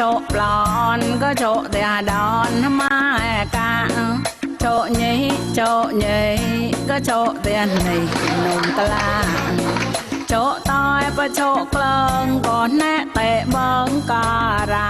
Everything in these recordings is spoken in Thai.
โชปลอนก็โชเดียดอนมากะโชนี้โชนี้ก็โชเดียนในนมตลาโจตอยประโชเกลงก่อนแน่เตะเบิงการา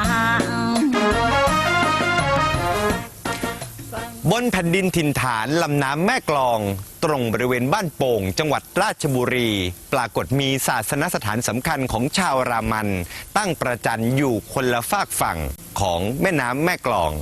บนแผ่นดินถิ่นฐานลำน้ำแม่กลอง ตรงบริเวณบ้านโป่ง จังหวัดราชบุรี ปรากฏมีศาสนสถานสำคัญของชาวรามัน ตั้งประจันอยู่คนละฝากฝั่งของแม่น้ำแม่กลอง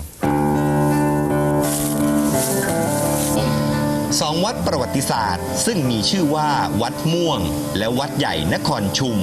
สองวัดประวัติศาสตร์ ซึ่งมีชื่อว่าวัดม่วง และวัดใหญ่นครชุม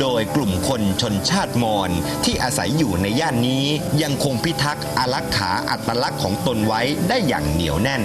โดยกลุ่มคนชนชาติมอญที่อาศัยอยู่ในย่านนี้ยังคงพิทักษ์อารักขาอัตลักษณ์ของตนไว้ได้อย่างเหนียวแน่น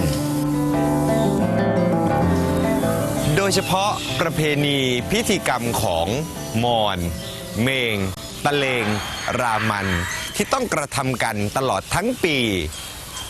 โดยเฉพาะประเพณีพิธีกรรมของมอญเมง ตะเลง รามัน ที่ต้องกระทำกันตลอดทั้งปี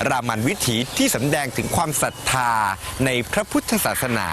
รามันวิถีที่สำแดงถึงความศรัทธาในพระพุทธศาสนา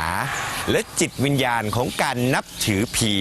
และจิตวิญญาณของการนับถือผี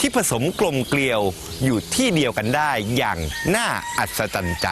ที่ผสมกลมเกลียวอยู่ที่เดียวกันได้อย่างน่าอัศจรรย์ใจ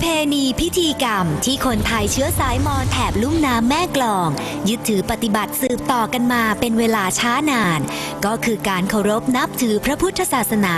เพณีพิธีกรรมที่คนไทยเชื้อสายมอญแถบลุ่มน้ำแม่กลอง ยึดถือปฏิบัติสืบต่อกันมาเป็นเวลาช้านาน ก็คือการเคารพนับถือพระพุทธศาสนา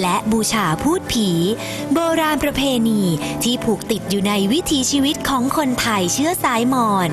และบูชาพูดผี โบราณประเพณีที่ผูกติดอยู่ในวิถีชีวิตของคนไทยเชื้อสายมอญ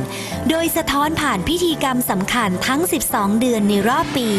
โดยสะท้อนผ่านพิธีกรรมสำคัญทั้ง 12 เดือนในรอบปี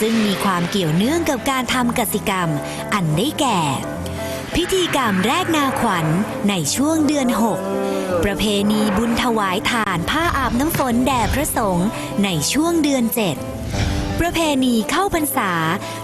ซึ่งมีความเกี่ยวเนื่องกับการทำกสิกรรม อันได้แก่ พิธีกรรมแรกนาขวัญในช่วงเดือน 6 ประเพณีบุญถวายทานผ้าอาบน้ำฝนแด่พระสงฆ์ในช่วงเดือน 7 ประเพณีเข้าพรรษา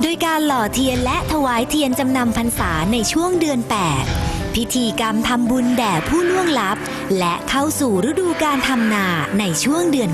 โดยการหล่อเทียนและถวายเทียนจำนำพรรษาในช่วงเดือน 8 พิธีกรรมทำบุญแด่ผู้ล่วงลับ และเข้าสู่ฤดูการทำนาในช่วงเดือน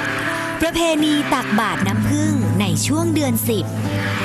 9 ประเพณีตักบาตรน้ำผึ้งในช่วงเดือน 10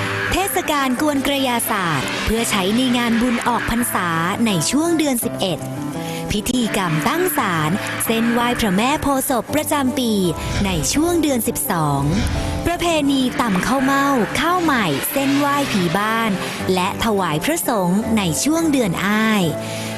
ศกาลกวนกระยาศาสตร์ เพื่อใช้ในงานบุญออกพรรษาในช่วงเดือน 11 พิธีกรรมตั้งศาลเส้นไหว้พระแม่โพศพประจำปีในช่วงเดือน 12 ประเพณีต่ำข้าวเม่าข้าวใหม่เส้นไหว้ผีบ้าน และถวายพระสงฆ์ในช่วงเดือนอ้าย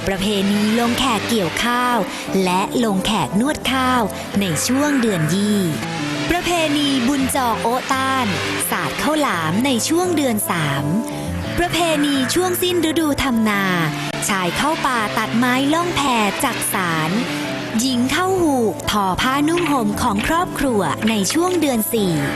ประเพณีลงแขกเกี่ยวข้าว และลงแขกนวดข้าวในช่วงเดือนยี่ ประเพณีบุญจอกโอต้านศาสตร์ข้าวหลามในช่วงเดือน3ประเพณีช่วงสิ้นฤดูทำนา ชายเข้าป่าตัดไม้ล่องแพจักสารหญิงเข้าหูกทอผ้านุ่งห่มของครอบครัวในช่วงเดือน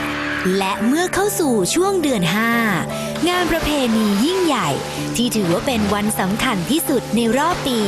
4และเมื่อเข้าสู่ช่วงเดือน5งานประเพณียิ่งใหญ่ ที่ถือว่าเป็นวันสำคัญที่สุดในรอบปี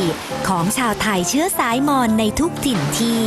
ของชาวไทยเชื้อสายมอญในทุกถิ่นที่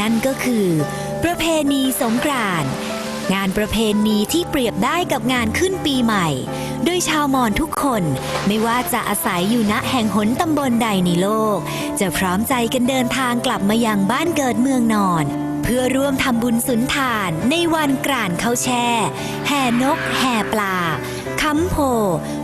นั่นก็คือ ประเพณีสงกรานต์งานประเพณีที่เปรียบได้กับงานขึ้นปีใหม่ โดยชาวมอญทุกคนไม่ว่าจะอาศัยอยู่ณแห่งหนตำบลใดในโลก จะพร้อมใจกันเดินทางกลับมายังบ้านเกิดเมืองนอน เพื่อร่วมทำบุญสุนทานในวันกรานเข้าแช่ แห่นก แห่ปลา ค้ำโพ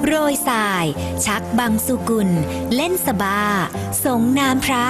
โรยทราย ชักบังสุกุล เล่นสบา สงน้ำพระ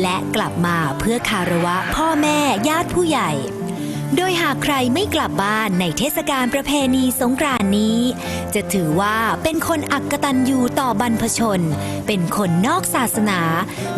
และกลับมาเพื่อคารวะพ่อแม่ญาติผู้ใหญ่ โดยหากใครไม่กลับบ้านในเทศกาลประเพณีสงกรานนี้ จะถือว่าเป็นคนอักตันยูต่อบรรพชน เป็นคนนอกศาสนา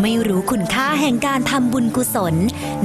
ไม่รู้คุณค่าแห่งการทำบุญกุศล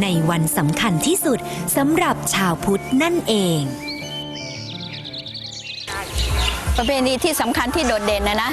ในวันสำคัญที่สุดสำหรับชาวพุทธนั่นเอง ประเพณีที่สำคัญที่โดดเด่นนะนะ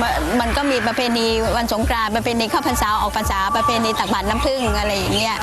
ม,มันก็มีประเพณีวันสงกรานต์ประเพณีเข้าพรรษาออกพรรษาประเพณีตักบาตรน้ำผึ้งอะไรอย่างเงี้ย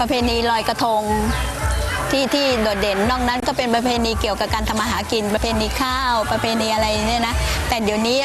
ประเพณีลอยกระทงที่ที่โดดเด่นนอกนั้นก็เป็นประเพณีเกี่ยวกับการทำมาหากิน ประเพณีข้าว ประเพณีอะไรเนี่ยนะแต่เดี๋ยวนี้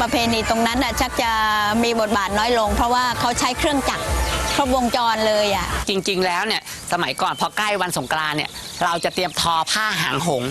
ประเพณีตรงนั้นอะชักจะมีบทบาทน้อยลง เพราะว่าเขาใช้เครื่องจักรครบวงจรเลยอะจริง ๆ แล้วเนี่ยสมัยก่อนพอใกล้วันสงกรานต์เนี่ยเราจะเตรียมทอผ้าหางหง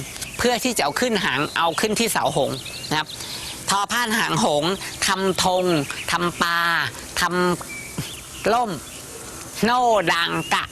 เพื่อที่จะเอาขึ้นหางเอาขึ้นที่เสาหงนะครับ ทอผ้าหางหงทำธงทำปลาทำล่ม โนดังกะ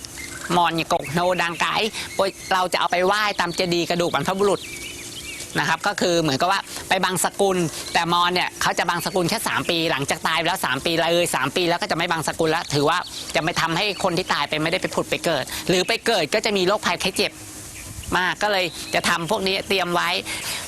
มอนยกกโนดังไกเราจะเอาไปไหว้ตามเจดีย์กระดูกบรรพบุรุษนะครับก็คือเหมือนกับว่าไปบางสกุล แต่มอนเนี่ยเขาจะบางสกุลแค่ 3 ปี หลังจากตายไปแล้ว 3 ปีเลย3ปีแล้วก็จะไม่บางสกุลแล้ว ถือว่าจะไม่ทำให้คนที่ตายไปไม่ได้ไปผุดไปเกิด หรือไปเกิดก็จะมีโรคภัยไข้เจ็บ มากก็เลยจะทำพวกนี้เตรียมไว้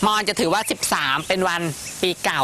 มอนจะถือว่า 13 เป็นวันปีเก่า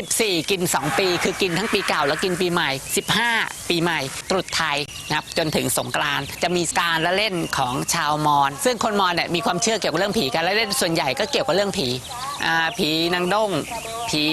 14 กิน 2 ปี คือกินทั้งปีเก่า แล้วกินปีใหม่ 15 ปีใหม่ ตรุษไทยนะครับจนถึงสงกรานต์จะมีการละเล่นของชาวมอญซึ่งคนมอญเนี่ยมีความเชื่อเกี่ยวกับเรื่องผีการละเล่นส่วนใหญ่ก็เกี่ยวกับเรื่องผีอ่าผีนางด้ง ผี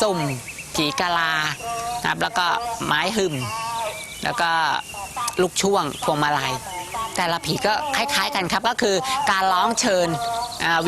สุ่ม ผีกาลานะครับแล้วก็ไม้หึม แล้วก็ลูกช่วงพวงมาลัย แต่ละผีก็คล้าย ๆ กันครับ ก็คือการร้องเชิญ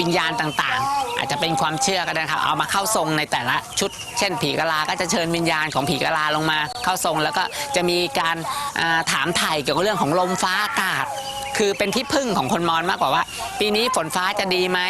วิญญาณต่างๆ อาจจะเป็นความเชื่อก็ได้ครับเอามาเข้าทรงในแต่ละชุด เช่น ผีกะลาก็จะเชิญวิญญาณของผีกะลาลงมาเข้าทรง แล้วก็จะมีการถามไถ่เกี่ยวกับเรื่องของลมฟ้าอากาศคือเป็นที่พึ่งของคนมอญมากกว่าว่า ปีนี้ฝนฟ้าจะดีไหม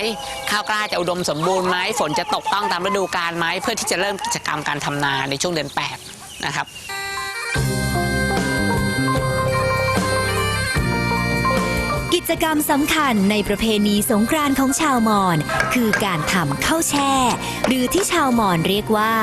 ข้าวกล้าจะอุดมสมบูรณ์ไหมฝนจะตกต้องตามฤดูกาลไหมเพื่อที่จะเริ่มกิจกรรมการทำนาในช่วงเดือนแปดนะครับ จกรรมสำคัญในประเพณีสงกรานต์ของชาวมอญคือการทำข้าวแช่ หรือที่ชาวมอญเรียกว่า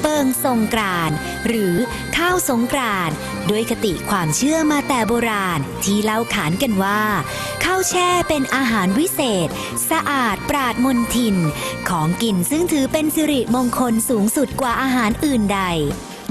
เปิงสงกรานต์หรือข้าวสงกรานต์ด้วยคติความเชื่อมาแต่โบราณที่เล่าขานกันว่า ข้าวแช่เป็นอาหารวิเศษ สะอาดปราดมนทิน ของกินซึ่งถือเป็นสิริมงคลสูงสุดกว่าอาหารอื่นใด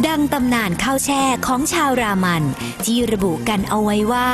ดังตำนานข้าวแช่ของชาวรามัน ที่ระบุกันเอาไว้ว่า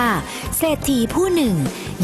เศรษฐีผู้หนึ่ง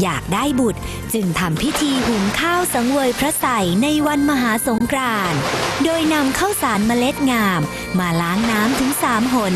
อยากได้บุตรจึงทำพิธีหุงข้าวสังเวยพระใสในวันมหาสงกรานต์โดยนำข้าวสารเมล็ดงาม มาล้างน้ำถึงสามหน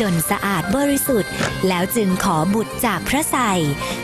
จนสะอาดบริสุทธิ์ แล้วจึงขอบุตรจากพระใส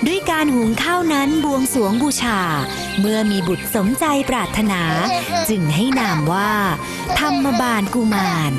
ด้วยการหุงข้าวนั้นบวงสรวงบูชา เมื่อมีบุตรสมใจปรารถนา จึงให้นามว่า ธรรมบาลกุมาร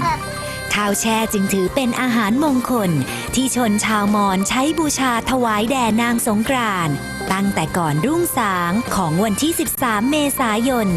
ข้าวแช่จึงถือเป็นอาหารมงคล ที่ชนชาวมอญใช้บูชาถวายแด่นางสงกรานต์ตั้งแต่ก่อนรุ่งสางของวันที่ 13 เมษายน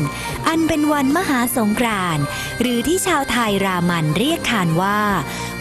อันเป็นวันมหาสงกรานต์หรือที่ชาวไทยรามันเรียกขานว่า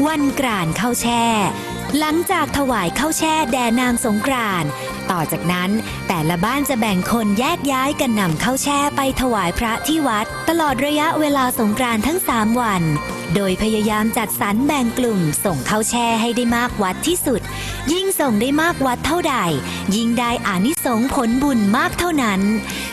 วันกรานข้าวแช่หลังจากถวายข้าวแช่แด่นางสงกราน ต่อจากนั้น แต่ละบ้านจะแบ่งคนแยกย้ายกันนำเข้าแช่ไปถวายพระที่วัด ตลอดระยะเวลาสงกรานทั้ง 3 วัน โดยพยายามจัดสรรแบ่งกลุ่ม ส่งเข้าแช่ให้ได้มากวัดที่สุด ยิ่งส่งได้มากวัดเท่าใด ยิ่งได้อานิสงผลบุญมากเท่านั้น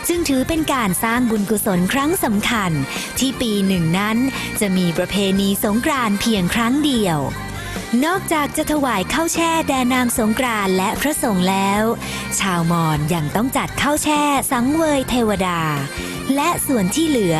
ซึ่งถือเป็นการสร้างบุญกุศลครั้งสำคัญ ที่ปีหนึ่งนั้น จะมีประเพณีสงกรานเพียงครั้งเดียว นอกจากจะถวายข้าวแช่แด่นางสงกรานและพระสงฆ์แล้ว ชาวมอญยังต้องจัดข้าวแช่สังเวยเทวดา และส่วนที่เหลือ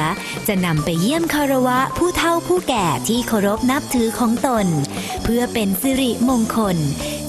จะนำไปเยี่ยมคารวะผู้เฒ่าผู้แก่ที่เคารพนับถือของตน เพื่อเป็นสิริมงคล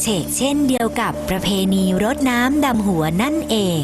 เชกเช่นเดียวกับประเพณีรดน้ำดำหัวนั่นเอง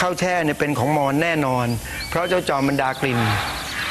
ข้าวแช่เนี่ยเป็นของมอญแน่นอน เพราะเจ้าจอมบรรดากลิ่น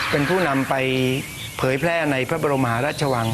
เป็นผู้นำไปเผยแพร่ในพระบรมมหาราชวัง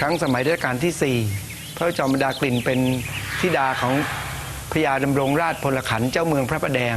ครั้งสมัยรัชกาลที่ 4 พระจอมบรรดากลิ่นเป็นธิดาของพญาดำรงราชพลขันเจ้าเมืองพระประแดง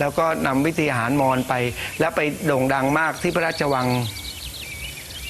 แล้วก็นำวิธีอาหารมอญไป และไปโด่งดังมากที่พระราชวัง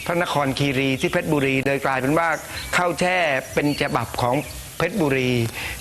พระนครคีรีที่เพชรบุรีเลยกลายเป็นว่าข้าวแช่เป็นฉบับของเพชรบุรี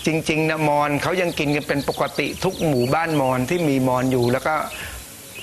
จริงๆนะมอญเขายังกินกันเป็นปกติทุกหมู่บ้านมอญที่มีมอญอยู่ แล้วก็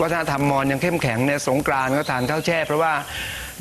วัฒนธรรมมอญยังเข้มแข็งเนี่ยสงกรานต์ก็ทานข้าวแช่ เพราะว่า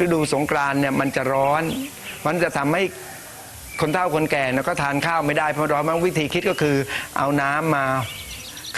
ฤดูสงกรานเนี่ยมันจะร้อน มันจะทำให้คนเฒ่าคนแก่เนี่ยก็ทานข้าวไม่ได้เพราะร้อนมันวิธีคิดก็คือ เอาน้ำมา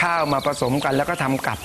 ข้าวมาผสมกันแล้วก็ทำกับ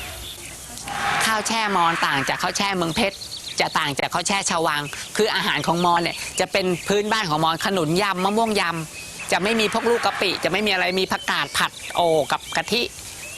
ข้าวแช่มอญต่างจากข้าวแช่เมืองเพชรจะต่างจากข้าวแช่ชาววัง คืออาหารของมอญเนี่ยจะเป็นพื้นบ้านของมอญขนุนยำมะม่วงยำจะไม่มีพวกลูกกะปิ จะไม่มีอะไรมีผักกาดผัดโอกับกะทิ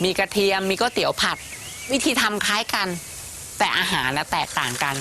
มีกระเทียมมีก๋วยเตี๋ยวผัด วิธีทำคล้ายกัน แต่อาหารนะแตกต่างกัน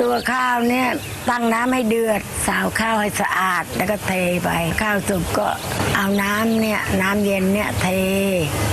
ตัวข้าวเนี่ยตั้งน้ำให้เดือด สาวข้าวให้สะอาด แล้วก็เทไป ข้าวสุกก็เอาน้ำเนี่ยน้ำเย็นเนี่ยเท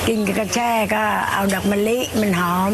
กินกับกระแช่ก็เอาดอกมะลิมันหอม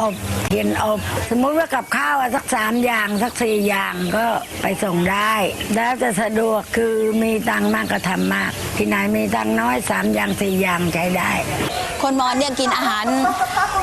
อบเย็นอบ สมมุติว่ากับข้าวอะสักสามอย่างสักสี่อย่างก็ไปส่งได้ แล้วจะสะดวกคือมีตังค์มากก็ทำมาก ที่ไหนมีตังค์น้อยสามอย่างสี่อย่างใช้ได้ คนมอญเนี่ยกินอาหาร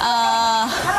เอ่อพืช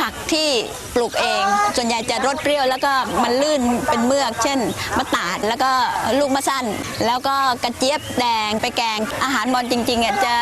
ผักที่ปลูกเอง ส่วนใหญ่จะรสเปรี้ยวแล้วก็มันลื่นเป็นเมือก เช่นมะตาดแล้วก็ลูกมะสั้น แล้วก็กระเจี๊ยบแดงไปแกง อาหารมอญจริงๆอะจะ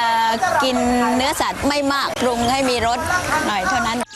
กินเนื้อสัตว์ไม่มากปรุงให้มีรสหน่อยเท่านั้น